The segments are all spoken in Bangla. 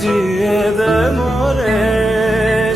জিয়ে দে মোরে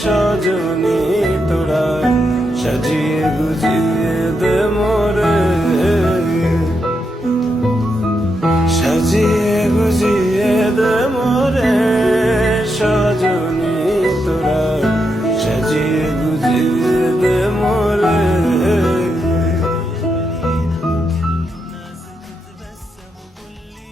সজনী।